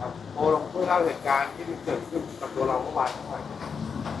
ครับโอลองช่วยเล่าเหตุการณ์ที่เกิดขึ้นกับตัวเราเมื่อวานหน่อย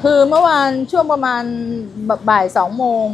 คือเมื่อวานช่วงประมาณบ่ายสองโมง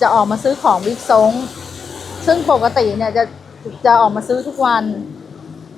จะออกมาซื้อของบิ๊กซงซึ่งปกติเนี่ยจะจะออกมาซื้อทุกวัน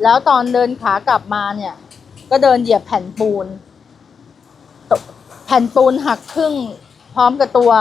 แล้วตอนเดินขากลับมาเนี่ย ก็เดินเหยียบแผ่นปูน แผ่นปูนหักครึ่ง พร้อมกับตัว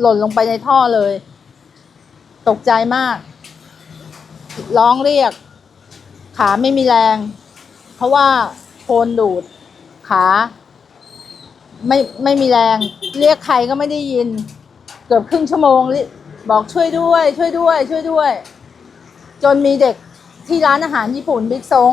หล่นลงไปในท่อเลย ตกใจมาก ร้องเรียก ขาไม่มีแรง เพราะว่าโคนดูด ขา ไม่ไม่มีแรง เรียกใครก็ไม่ได้ยิน เกือบครึ่งชั่วโมงเรียบอกช่วยด้วย ช่วยด้วย ช่วยด้วย จนมีเด็กที่ร้านอาหารญี่ปุ่นบิ๊กซง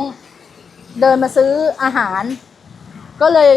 เดินมาซื้ออาหาร ก็เลย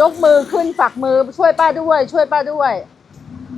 ยกมือขึ้นฝักมือช่วยป้าด้วย ช่วยป้าด้วย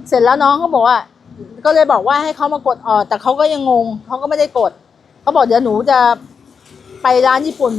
เสร็จแล้วน้องเขาบอกว่า ก็เลยบอกว่าให้เขามากดออดแต่เขาก็ยังงงเขาก็ไม่ได้กดเขาบอกเดี๋ยวหนูจะ ไปร้านญี่ปุ่น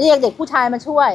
เรียกเด็กผู้ชายมาช่วย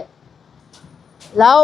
แล้ว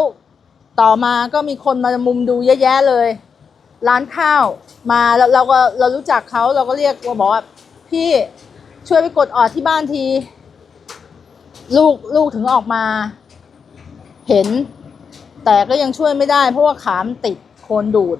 ต่อมาก็มีคนมามุมดูเยอะแยะเลย ร้านข้าวมาแล้วเราก็เรารู้จักเขาเราก็เรียกว่าบอกว่าพี่ช่วยไปกดออดที่บ้านที ลูกลูกถึงออกมา เห็น แต่ก็ยังช่วยไม่ได้ เพราะว่าขามติดโคนดูด